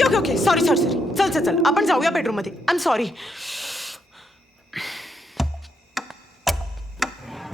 Okay okay okay. Sorry sorry sorry चल चल चल. आपण जाऊया बेडरूममध्ये. आय एम सॉरी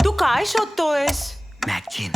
तू काय शोधतोयस? मॅगझिन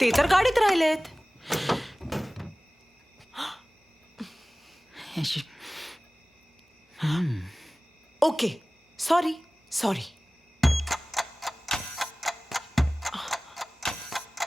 ते तर गाडीत राहिलेत. Okay. Sorry sorry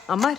Amar.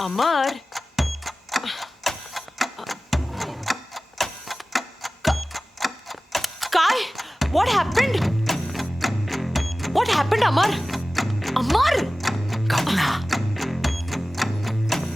Amar? What happened what happened Amar Amar Kalpana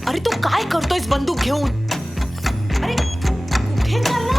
अरे तू काय करतोयस बंदूक घेऊन? अरे कुठे चाललायस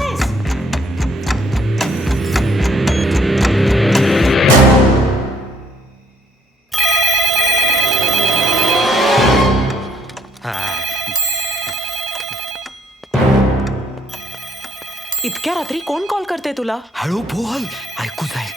इतक्या रात्री कोण कॉल करते तुला? हळू बोल ऐकू जाईल.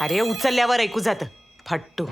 अरे उचलल्यावर ऐकू जात. फट्टू.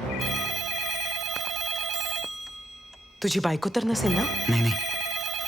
तुझी बायको तर नसेल ना? नाही नाही.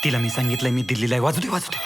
तिला मी सांगितलंय मी दिल्लीला आहे. वाजू दे वाजू दे.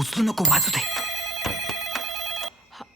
उचलू नको वाजू दे.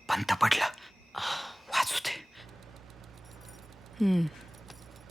पंत पडला. वाजू दे.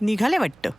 निघाले वाटतं.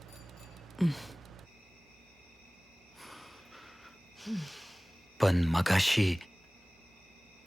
पण मगाशी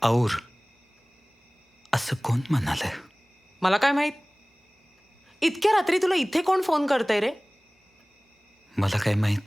और असं कोण म्हणाल? मला काय माहीत? इतक्या रात्री तुला इथे कोण फोन करतय रे? मला काय माहीत?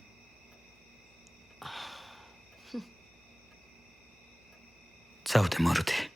जाऊ दे मरू दे.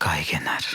काय घेणार?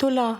तुला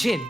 जिन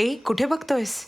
ए कुठे बघतोयस?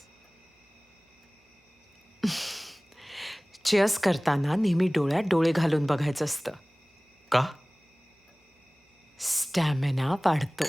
चेअर्स करताना नेहमी डोळ्यात डोळे घालून बघायचं असतं. का? स्टॅमिना वाढतो.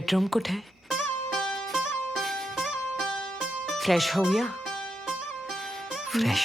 बेडरूम कुठे? फ्रेश होऊया? Fresh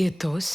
Yetos.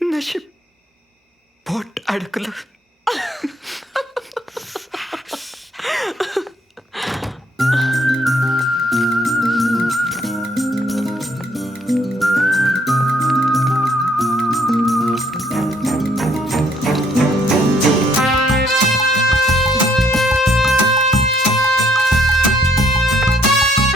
Наші пот адкалах.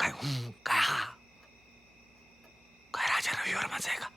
काय हं, काय हा? काय राजा रविवर माझा आहे का?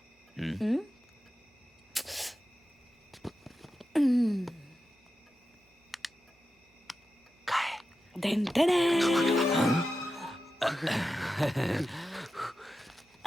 काय?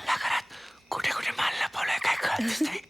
या घरात कुठे कुठे माल लपवलाय काय कळतच नाही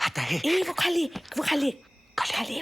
आता हे. खाली वो खाली. खाली.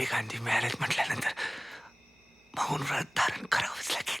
एवढी गांधी मिळालेत म्हटल्यानंतर मौन व्रत धारण करावंच लागेल.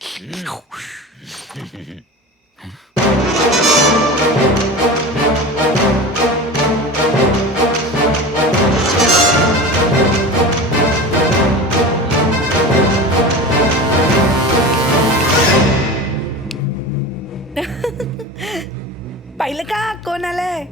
पाहिलं का कोण आलंय?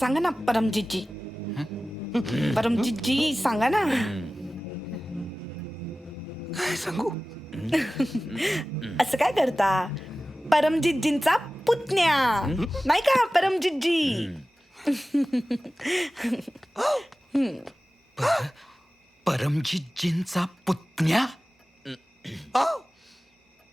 सांगा ना परमजीतजी. परमजीतजी सांगा ना काय सांगू असं काय करता परमजीतजींचा पुतण्या नाही का परमजीतजी परमजीतजींचा पुतण्या हो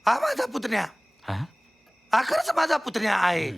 हा माझा पुतण्या हा खरंच माझा पुतण्या आहे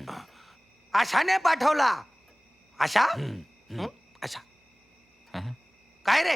आशाने पाठवला आशा हं? काय रे?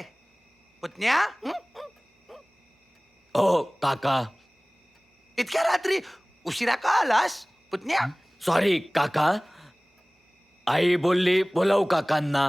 पुतण्या? हं? ओ काका. इतक्या रात्री उशिरा का आलास पुतण्या? सॉरी काका. आई बोलली बोलाव काकांना.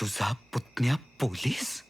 तुझा पुतण्या पोलीस.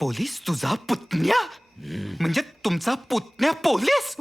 पोलीस तुझा पुतण्या? म्हणजे तुमचा पुतण्या पोलीस?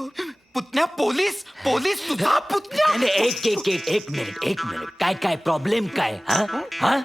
पुतण्या पोलीस? पोलीस तुझा पुतण्या? एक एक एक एक मिनिट एक मिनिट. काय काय प्रॉब्लेम काय? हा? हा?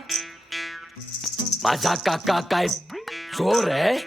माझा काका काय चोर आहे?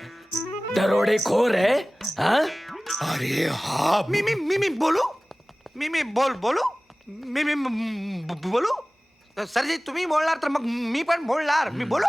दरोडेखोर आहे हा? अरे हा. मी मी मी मी बोलू? मी मी बोल बोलू? मी मी बोलू? सरजी तुम्ही बोलणार तर मग मी पण बोलणार. मी बोलू?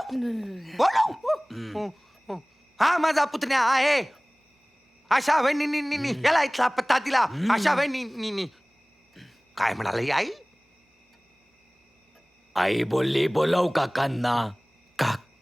बोलू? हा माझा पुतण्या आहे. आशा वहिनी याला इथला पत्ता दिला. आशा वहिनी काय म्हणाला आई? आई बोलली बोलव काकांना.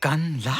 काकांना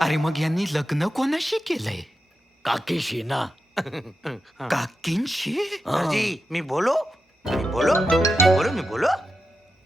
अरे मग यांनी लग्न कोणाशी केलंय? काकीशी ना. काकींशी? सरजी मी बोलू. मी बोलू. बोलू मी बोलू.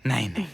नाही नाही.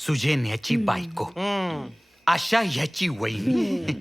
सुजेन याची बायको. आशा ह्याची वहिनी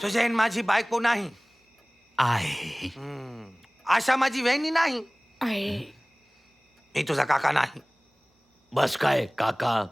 सुजैन माझी बायको नाही. आहे. आशा माझी वहिनी नाही. आहे. मी तुझा काका नाही. बस काय काका.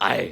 आहे.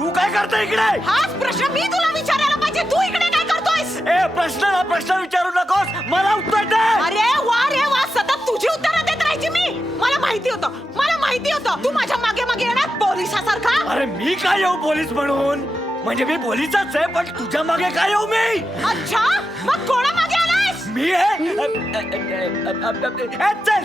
तू काय करता इकडे? हाच प्रश्न मी तुला विचारायला पाहिजे. तू इकडे काय करतोयस? ए प्रश्न ना प्रश्न विचारू नकोस. मला उत्तर दे. अरे वा रे वा. सतत तुझी उत्तरं देत राहायची मी. मला माहिती होतं. मला माहिती होतं. तू माझ्या मागे मागे येणार पोलिसासारखा? अरे मी काय येऊ पोलीस म्हणून? म्हणजे मी पोलिसच आहे पण तुझ्या मागे काय येऊ मी? अच्छा? मग कोणा मागे आलायस मी आहे अ, अ, अ, अ, अ, अ, अ, चल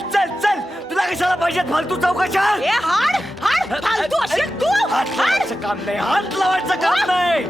चल चल. तुला कशाला पाहिजे फालतू चौकशा? ए हाड. हाड फालतू असेल तू हात हाड लावायचं काम नाही हात लावायचं काम नाही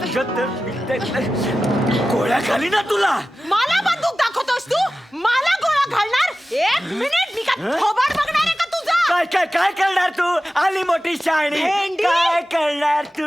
तुझ्यात तर मी ते- गोळ्या खाली ना तुला मला बंदूक दाखवतोस तू मला गोळा घालणार एक मिनिट मी का थोबाड बघणार आहे का तुझा काय काय काय करणार तू आली मोठी शाणी भेंडी? काय करणार तू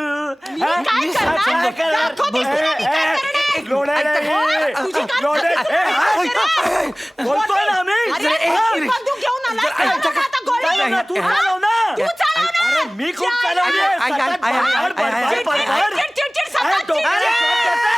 मी हा? काय करणार? काय करणार दाखव दिसतं ना मी काय ए, करणार? ए, लोढे रे. तुझी काय लोढे. ताकद ए, आहे? बोलतोय ना मी अरे, हा? बंदूक घेऊन आलास जरा- का? जरा- आता गोळी? काय ना, तू चालव ना तू चालव ना. अरे मी खूप चाल. चालवली आहे. आई, आई, सतत आई, आई, बडबड, आई, बडबड, आई, बडबड. चिड, चिड, चिड, अरे, सतत डोक्याला चिड. शॉट देते.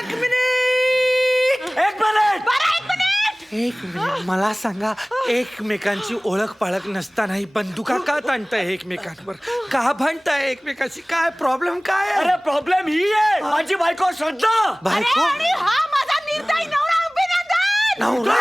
एक मिनिट एक मिनिट बरं, एक मिनिट एक मिनिट मला सांगा एकमेकांची ओळख पाळख नसतानाही बंदुका का ताणताय एकमेकांवर का भांडताय एकमेकांशी काय प्रॉब्लेम काय आहे अरे प्रॉब्लेम ही आहे माझी बायको श्रद्धा अरे बायको आणि हा माझा निर्दयी नवरा अभिनंदन नवरा?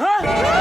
हा?